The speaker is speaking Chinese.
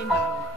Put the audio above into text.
给你